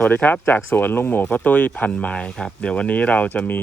สวัสดีครับ จากสวนลุงหมูป้าตุ้ยพันไม้ครับ เดี๋ยววันนี้เราจะมี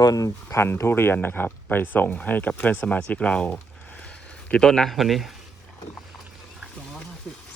ต้นพันธุ์ทุเรียนนะครับ ไปส่งให้กับเพื่อนสมาชิกเรา กี่ต้นนะวันนี้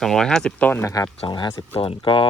สองร้อยห้าสิบ250 ต้นนะครับ 250 ต้นก็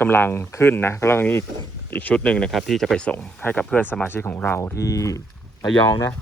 กำลังขึ้นนะแล้วก็มีอีกอีกชุดหนึ่งนะครับ ที่จะไปส่งให้กับเพื่อนสมาชิกของเราที่ระยองนะ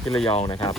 ที่ระยองนะครับ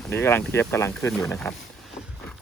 อันนี้กำลังเทียบกำลังขึ้นอยู่นะครับ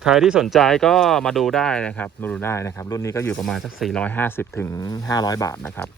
ใครที่สนใจก็มาดูได้นะครับมาดูได้นะครับ รุ่นนี้ก็อยู่ประมาณสัก 450 ถึง 500 บาทนะครับ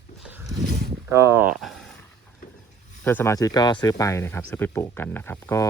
ก็เพื่อนสมาชิกก็ซื้อไปนะครับซื้อไปปลูกกันนะครับ ก็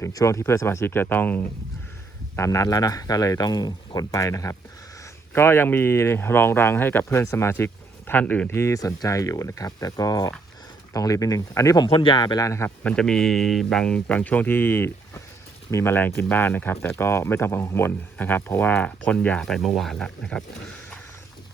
ถึงช่วงที่เพื่อนสมาชิกจะต้องตามนัดแล้วนะก็เลยต้องขนไปนะครับ ก็ยังมีรองรังให้กับเพื่อนสมาชิกท่านอื่นที่สนใจอยู่นะครับ แต่ก็ต้องรีบนิดนึง อันนี้ผมพ่นยาไปแล้วนะครับ มันจะมีบางบางช่วงที่ มีแมลงกินบ้านนะครับ แต่ก็ไม่ต้องกังวลนะครับ เพราะว่าพ่นยาไปเมื่อวานแล้วนะครับ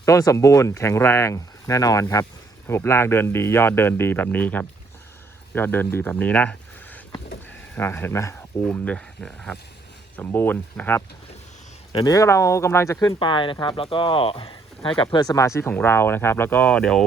ต้นสมบูรณ์แข็งแรงแน่นอนครับ ระบบรากเดินดี ยอดเดินดีแบบนี้ครับ ยอดเดินดีแบบนี้นะเห็นไหมอูมเลยนี่ยครับ สมบูรณ์นะครับเดี๋ยวนี้เรากำลังจะขึ้นไปนะครับ แล้วก็ให้กับเพื่อนสมาชิกของเรานะครับ แล้วก็เดี๋ยว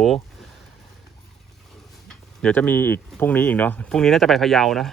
เดี๋ยวจะมีอีกพรุ่งนี้อีกเนาะพรุ่งนี้น่าจะไปพะเยานะ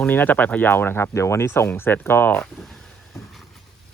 พรุ่งนี้น่าจะไปพะเยานะครับ เดี๋ยววันนี้ส่งเสร็จก็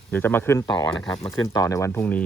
เดี๋ยวจะมาขึ้นต่อนะครับ มาขึ้นต่อในวันพรุ่งนี้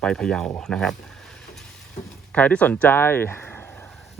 ไปพะเยานะครับ ใครที่สนใจ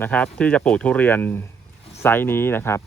นะครับ ที่จะปลูกทุเรียนไซส์นี้นะครับ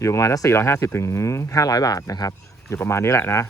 อยู่ประมาณสัก450ถึง500 บาทนะครับ อยู่ประมาณนี้แหละนะ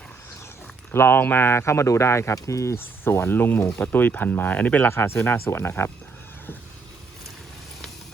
ลองมาเข้ามาดูได้ครับ ที่สวนลุงหมูประตุ้ยพันไม้ อันนี้เป็นราคาซื้อหน้าสวนนะครับ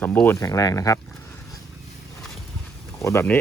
สมบูรณ์แข็งแรงนะครับโคนแบบนี้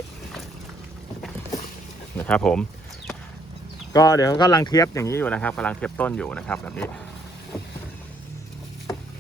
นะครับผม ก็เดี๋ยวกำลังเทียบอย่างนี้อยู่นะครับกำลังเทียบต้นอยู่นะครับ แบบนี้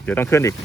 เดี๋ยวต้องขึ้นอีก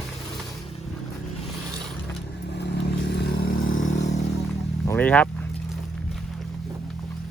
ตรงนี้ครับ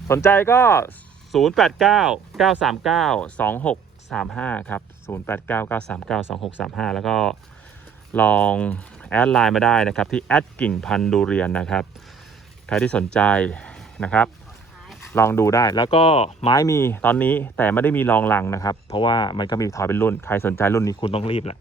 สนใจก็ 089 939 2635 ครับ 089 939 2635 แล้วก็ลองแอดไลน์มาได้นะครับ ที่แอดกิ่งพันดูเรียนนะครับ ใครที่สนใจนะครับ ลองดูได้ แล้วก็ไม้มีตอนนี้แต่ไม่ได้มีรองรังนะครับ เพราะว่ามันก็มีถอยเป็นรุ่น ใครสนใจรุ่นนี้คุณต้องรีบแหละ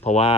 เพราะว่า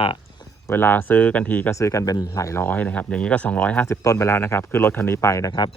เวลาซื้อกันทีก็ซื้อกันเป็นหลายร้อยนะครับ อย่างนี้ก็ 250 ต้นไปแล้วนะครับ คือรถคันนี้ไปนะครับ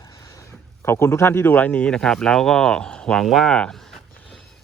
ขอบคุณทุกท่านที่ดูไลฟ์นี้นะครับ แล้วก็หวังว่า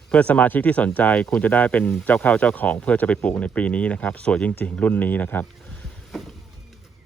เพื่อสมาชิกที่สนใจคุณจะได้เป็นเจ้าเข้าเจ้าของเพื่อจะไปปลูกในปีนี้นะครับ สวยจริง ๆ รุ่นนี้นะครับ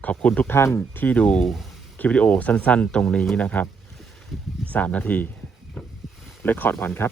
ขอบคุณทุกท่านที่ดูคลิปวิดีโอสั้น ๆ ตรงนี้นะครับ 3 นาทีเลคคอร์ดวันครับ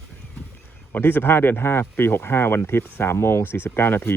วันที่ 15 เดือน 5 ปี 65 วันอาทิตย์3โมง 49 นาที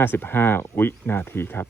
55 วินาทีครับ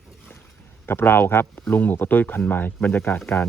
กับเราครับ ลุงหมูประตุ้ยคันไม้บรรยากาศการ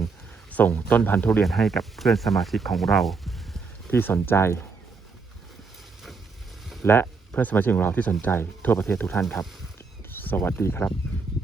ส่งต้นพันธุ์ทุเรียนให้กับเพื่อนสมาชิกของเราที่สนใจ และเพื่อนสมาชิกของเราที่สนใจทั่วประเทศทุกท่านครับ สวัสดีครับ